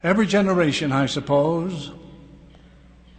Every generation, I suppose,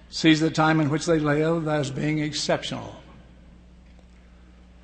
sees the time in which they live as being exceptional.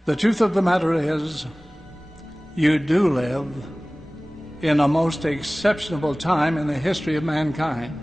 The truth of the matter is, you do live in a most exceptional time in the history of mankind.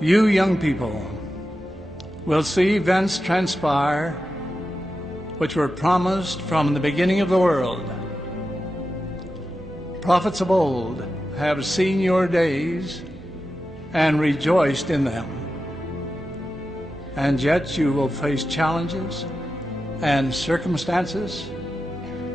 You young people will see events transpire which were promised from the beginning of the world. Prophets of old have seen your days and rejoiced in them. And yet you will face challenges and circumstances,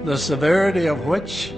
the severity of which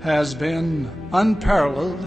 has been unparalleled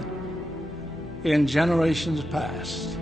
in generations past.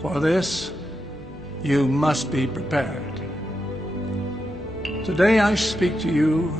For this, you must be prepared. Today I speak to you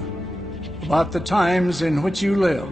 about the times in which you live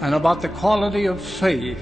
and about the quality of faith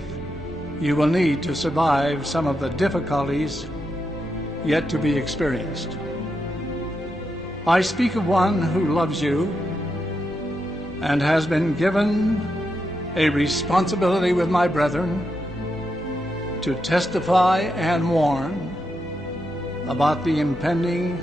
you will need to survive some of the difficulties yet to be experienced. I speak of one who loves you and has been given a responsibility with my brethren to testify and warn about the impending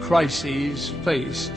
crises faced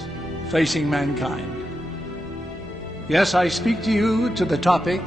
facing mankind. Yes, I speak to you to the topic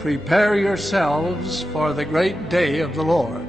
Prepare yourselves for the great day of the Lord.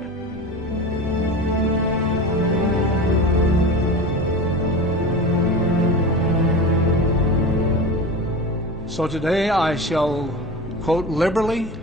So today I shall quote liberally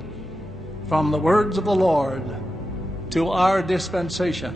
from the words of the Lord to our dispensation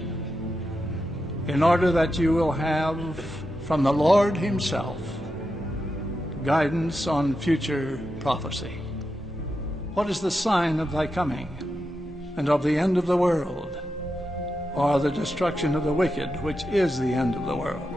in order that you will have from the Lord Himself guidance on future prophecy. What is the sign of thy coming and of the end of the world, or the destruction of the wicked, which is the end of the world?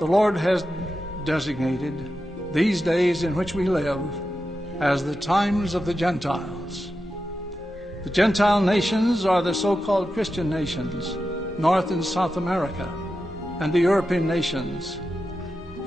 The Lord has designated these days in which we live as the times of the Gentiles. The Gentile nations are the so called Christian nations, North and South America, and the European nations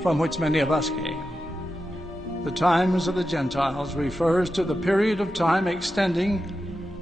from which many of us came. The times of the Gentiles refers to the period of time extending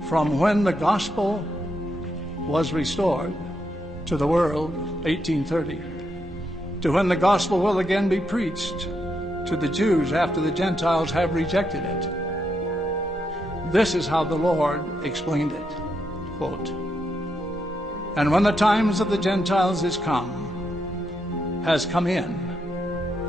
from when the gospel was restored to the world, 1830, to when the gospel will again be preached to the Jews after the Gentiles have rejected it. This is how the Lord explained it. Quote, and when the times of the Gentiles is come, has come in,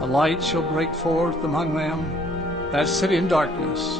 a light shall break forth among them that sit in darkness,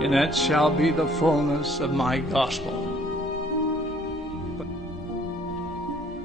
and it shall be the fullness of my gospel.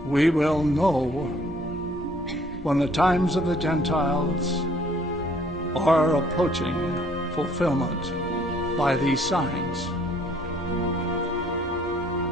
We will know when the times of the Gentiles are approaching fulfillment by these signs.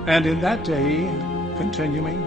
And in that day, continuing,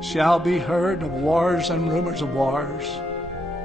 shall be heard of wars and rumors of wars,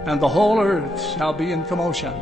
and the whole earth shall be in commotion.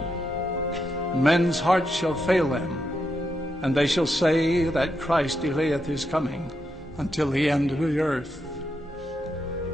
Men's hearts shall fail them, and they shall say that Christ delayeth his coming until the end of the earth.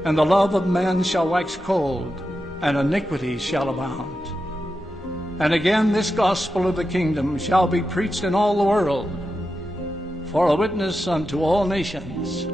And the love of men shall wax cold, and iniquity shall abound. And again this gospel of the kingdom shall be preached in all the world, for a witness unto all nations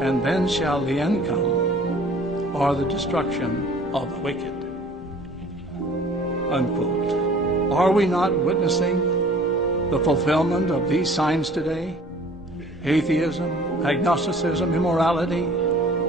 and then shall the end come, or the destruction of the wicked. Unquote. Are we not witnessing the fulfillment of these signs today? Atheism, agnosticism, immorality,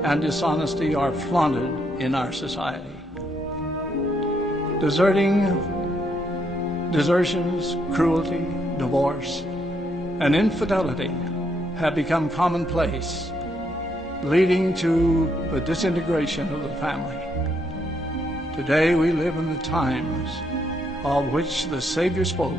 and dishonesty are flaunted in our society. Deserting, desertions, cruelty, divorce, and infidelity have become commonplace leading to the disintegration of the family. Today we live in the times of which the Savior spoke,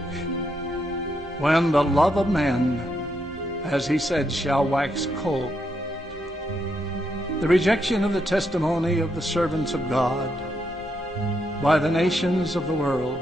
when the love of men, as he said, shall wax cold. The rejection of the testimony of the servants of God by the nations of the world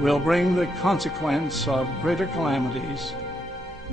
will bring the consequence of greater calamities,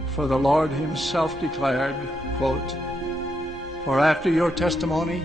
for the Lord himself declared, quote, for after your testimony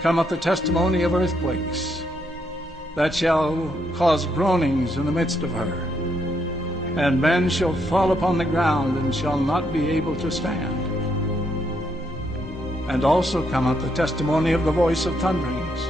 cometh the testimony of earthquakes, that shall cause groanings in the midst of her. And men shall fall upon the ground and shall not be able to stand. And also cometh the testimony of the voice of thunderings,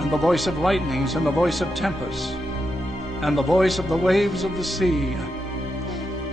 and the voice of lightnings, and the voice of tempests, and the voice of the waves of the sea,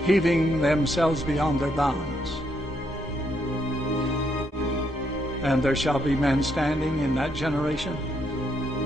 heaving themselves beyond their bounds. And there shall be men standing in that generation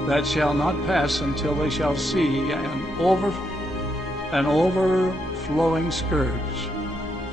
that shall not pass until they shall see an over an overflowing scourge,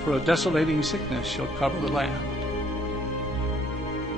for a desolating sickness shall cover the land.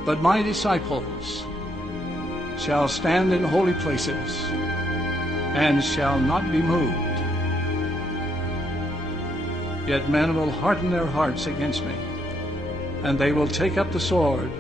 But my disciples shall stand in holy places and shall not be moved. Yet men will harden their hearts against me, and they will take up the sword,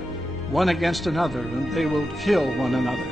one against another, and they will kill one another.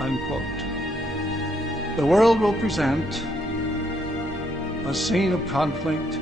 Unquote. The world will present a scene of conflict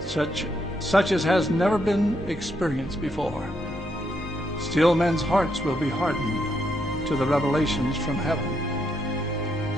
such, such as has never been experienced before. Still, men's hearts will be hardened to the revelations from heaven.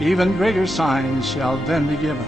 Even greater signs shall then be given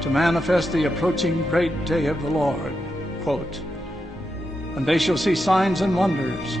to manifest the approaching great day of the Lord. Quote, and they shall see signs and wonders,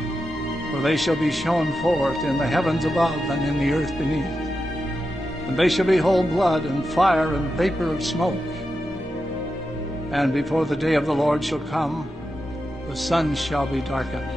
for they shall be shown forth in the heavens above and in the earth beneath. And they shall behold blood and fire and vapor of smoke. And before the day of the Lord shall come, the sun shall be darkened,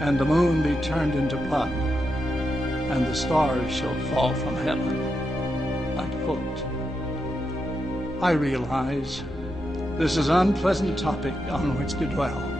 and the moon be turned into blood, and the stars shall fall from heaven. I realize this is an unpleasant topic on which to dwell.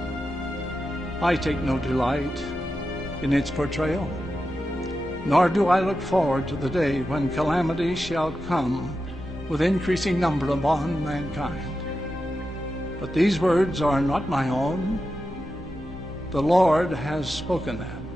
I take no delight in its portrayal, nor do I look forward to the day when calamity shall come with increasing number upon mankind. But these words are not my own. The Lord has spoken them.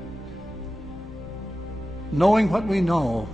Knowing what we know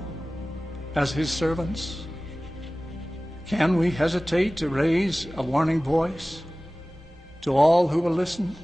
as His servants, can we hesitate to raise a warning voice to all who will listen,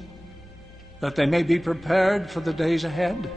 that they may be prepared for the days ahead?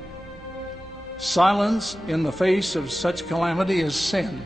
Silence in the face of such calamity is sin.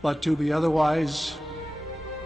But to be otherwise,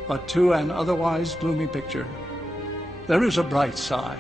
but to an otherwise gloomy picture, there is a bright side.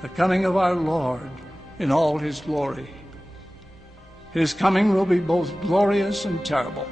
The coming of our Lord in all his glory. His coming will be both glorious and terrible,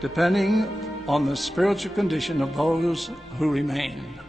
depending on the spiritual condition of those who remain.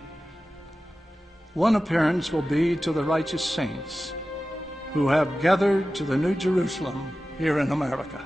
One appearance will be to the righteous saints who have gathered to the New Jerusalem here in America.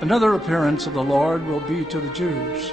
Another appearance of the Lord will be to the Jews.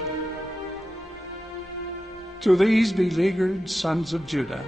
To these beleaguered sons of Judah,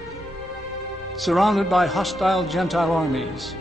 surrounded by hostile Gentile armies,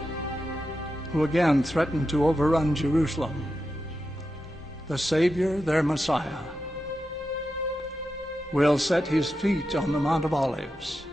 who again threatened to overrun Jerusalem, the Savior, their Messiah, will set his feet on the Mount of Olives,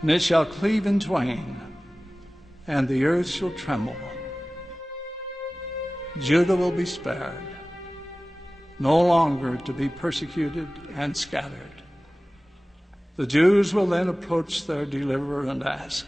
and it shall cleave in twain, and the earth shall tremble. Judah will be spared, no longer to be persecuted and scattered. The Jews will then approach their deliverer and ask,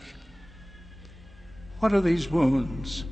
What are these wounds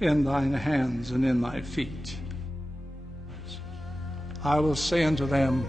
in thine hands and in thy feet? I will say unto them,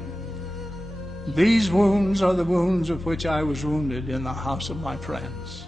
These wounds are the wounds of which I was wounded in the house of my friends.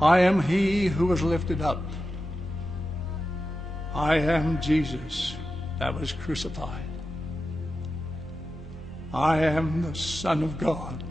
I am he who was lifted up. I am Jesus that was crucified. I am the Son of God.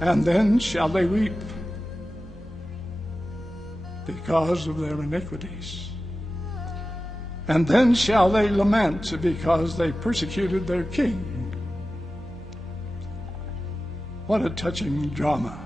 And then shall they weep because of their iniquities. And then shall they lament because they persecuted their king. What a touching drama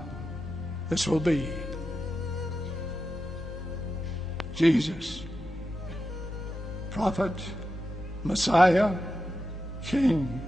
this will be. Jesus, prophet, Messiah, King,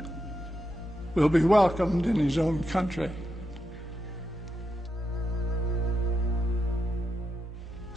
will be welcomed in his own country.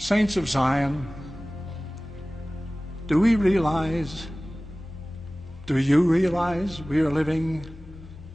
Saints of Zion, Do we realize, do you realize we are living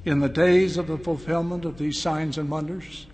in the days of the fulfillment of these signs and wonders?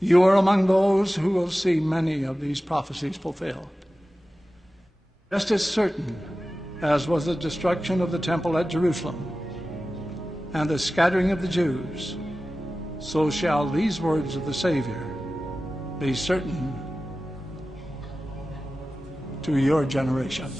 You are among those who will see many of these prophecies fulfilled. Just as certain as was the destruction of the temple at Jerusalem and the scattering of the Jews, so shall these words of the Savior be certain to your generation.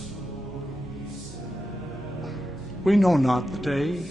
We know not the day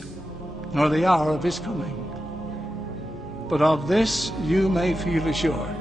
nor the hour of his coming, but of this you may feel assured.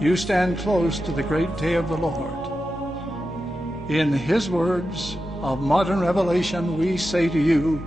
You stand close to the great day of the Lord. In his words of modern revelation, we say to you,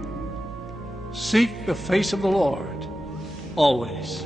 Seek the face of the Lord always.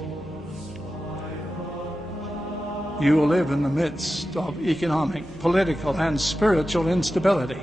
You will live in the midst of economic, political, and spiritual instability.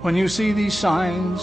When you see these signs,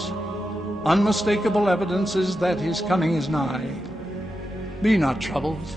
unmistakable evidences that his coming is nigh, be not troubled,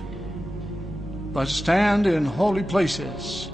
but stand in holy places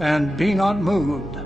and be not moved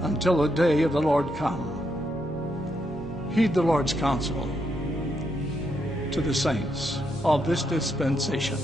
until the day of the Lord come. Heed the Lord's counsel to the saints of this dispensation.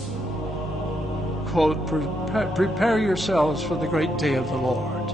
Quote, prepare, yourselves for the great day of the Lord.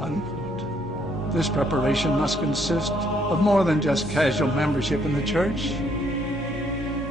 Unquote. This preparation must consist of more than just casual membership in the church.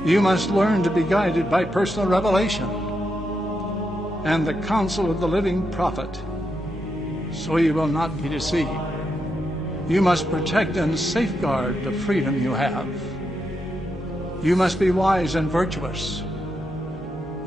You must learn to be guided by personal revelation and the counsel of the living prophet, so you will not be deceived. You must protect and safeguard the freedom you have. You must be wise and virtuous.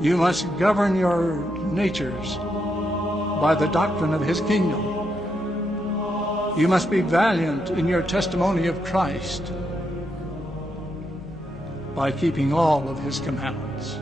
You must govern your natures by the doctrine of his kingdom. You must be valiant in your testimony of Christ by keeping all of his commandments.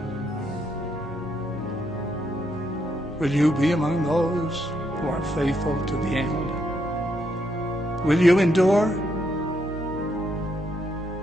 Will you be among those who are faithful to the end? Will you endure?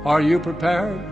Are you prepared?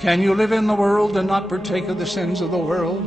Can you live in the world and not partake of the sins of the world?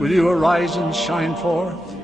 Will you arise and shine forth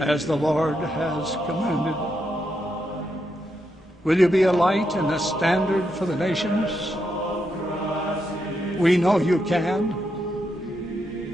as the Lord has commanded? Will you be a light and a standard for the nations? We know you can.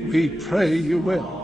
We pray you will.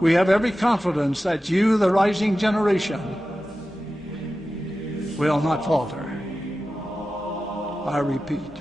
We have every confidence that you, the rising generation, will not falter. I repeat,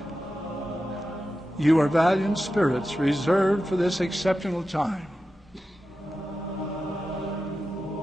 you are valiant spirits reserved for this exceptional time.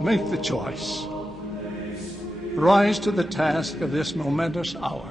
Make the choice. Rise to the task of this momentous hour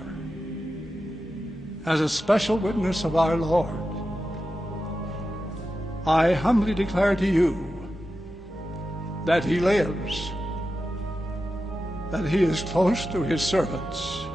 as a special witness of our Lord. I humbly declare to you that he lives, that he is close to his servants.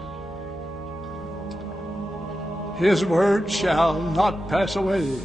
His word shall not pass away.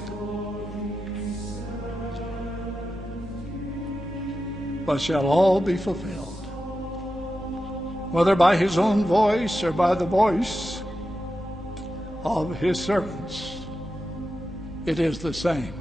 But shall all be fulfilled, whether by his own voice or by the voice of his servants. It is the same.